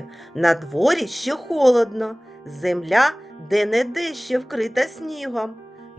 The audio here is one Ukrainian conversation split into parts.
діти, на дворі ще холодно, земля де-не-де ще вкрита снігом.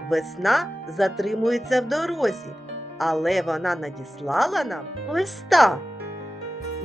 Весна затримується в дорозі, але вона надіслала нам листа.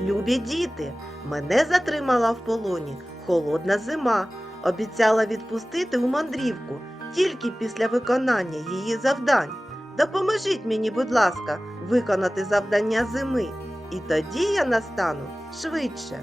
Любі діти, мене затримала в полоні холодна зима. Обіцяла відпустити у мандрівку тільки після виконання її завдань. Допоможіть мені, будь ласка, виконати завдання зими, і тоді я настану швидше.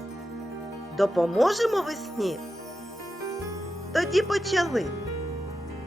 Допоможемо весні? Тоді почали.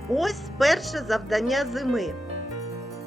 Ось перше завдання зими.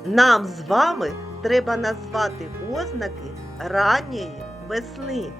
Нам з вами треба назвати ознаки ранньої весни.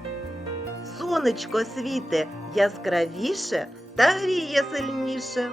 Сонечко світе яскравіше та гріє сильніше.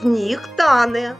Сніг тане.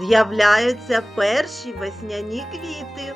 З'являються перші весняні квіти.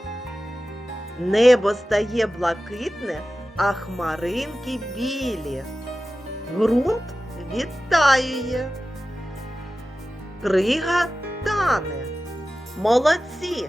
Небо стає блакитне, а хмаринки білі. Грунт відтаює. Крига тане. Молодці!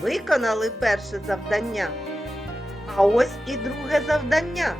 Виконали перше завдання. А ось і друге завдання.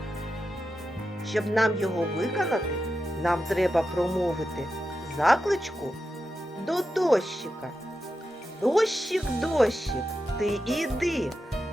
Щоб нам його виконати, нам треба промовити закличку до дощика. Дощик, дощик, ти іди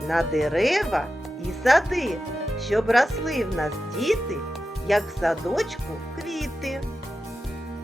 на дерева і сади, щоб росли в нас діти, як в садочку квіти.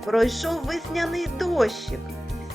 Пройшов весняний дощик,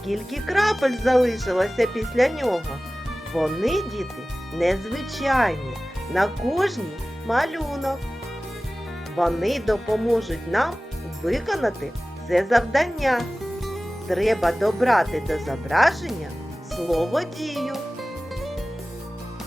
скільки крапель залишилося після нього. Вони, діти, незвичайні, на кожній малюнок. Вони допоможуть нам виконати це завдання. Треба добрати до зображення слово дію.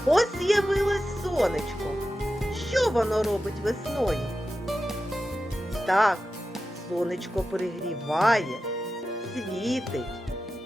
Ось з'явилось сонечко. Що воно робить весною? Так, сонечко пригріває, світить,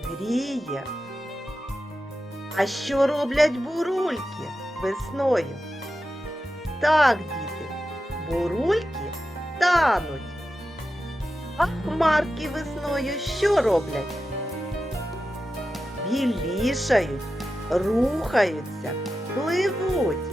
гріє. А що роблять бурульки весною? Так, діти, бурульки тануть. А хмарки весною що роблять? Білішають, рухаються, пливуть.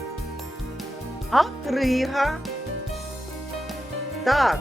А крига? Так,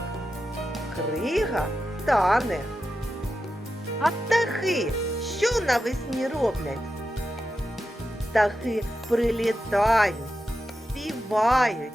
крига тане. А птахи що навесні роблять? Птахи прилітають, співають,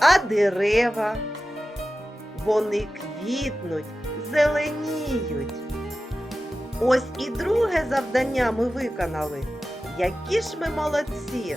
а дерева вони квітнуть, зеленіють. Ось і друге завдання ми виконали. Які ж ми молодці!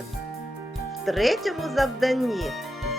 Третьому завданні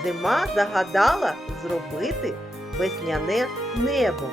зима загадала зробити весняне небо.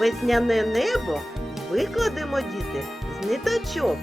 Весняне небо викладемо діти з ниточок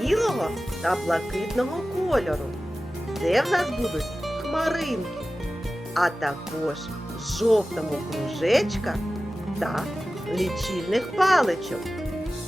білого та блакитного кольору. Це в нас будуть хмаринки, а також жовтого кружечка та лічильних паличок.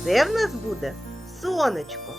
Це в нас буде сонечко.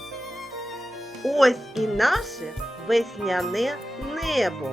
Ось і наше весняне небо.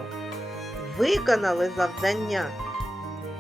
Виконали завдання.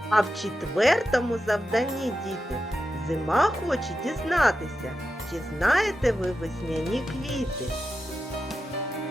А в четвертому завданні, діти, зима хоче дізнатися, чи знаєте ви весняні квіти.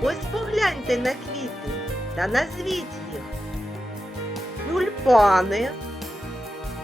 Ось погляньте на квіти та назвіть їх. Тюльпани,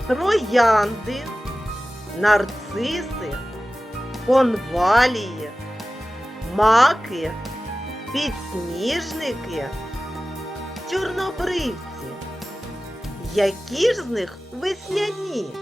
троянди, нарциси, конвалії, маки, підсніжники, чорнобривці. Які ж з них весняні?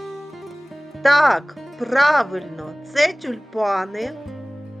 Так, правильно, це тюльпани,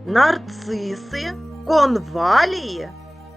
нарциси, конвалії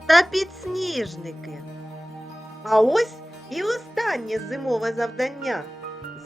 та підсніжники. А ось і останнє зимове завдання.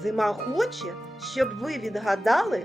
Зима хоче, щоб ви відгадали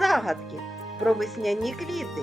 загадки про весняні квіти.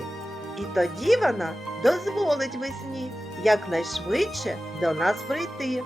І тоді вона дозволить весні якнайшвидше до нас прийти.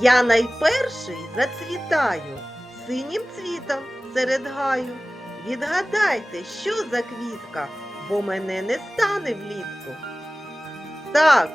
Я найперший зацвітаю синім цвітом серед гаю. Відгадайте, що за квітка, бо мене не стане влітку. Так,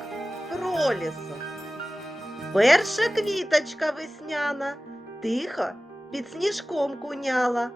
пролісок. Перша квіточка весняна тихо під сніжком куняла.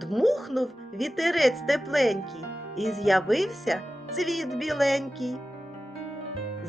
Дмухнув вітерець тепленький і з'явився цвіт біленький.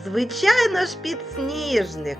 Звичайно ж, підсніжник.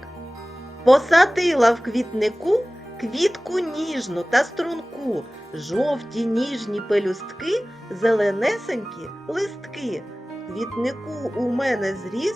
Посадила в квітнику квітку ніжну та струнку, жовті ніжні пелюстки, зеленесенькі листки. В квітнику у мене зріс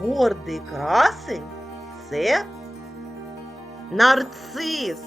гордий красень. Це нарцис.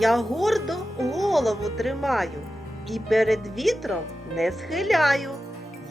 Я гордо голову тримаю і перед вітром не схиляю.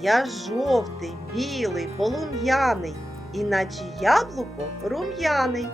Я жовтий, білий, полум'яний, і наче яблуко рум'яний.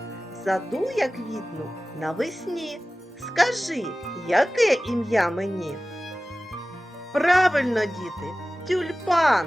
Саду я квітну навесні. Скажи, яке ім'я мені? Правильно, діти, тюльпан.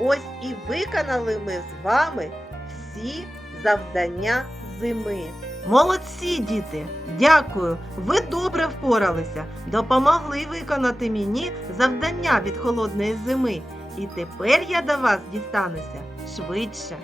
Ось і виконали ми з вами всі завдання зими. Молодці, діти! Дякую! Ви добре впоралися, допомогли виконати мені завдання від холодної зими. І тепер я до вас дістануся швидше.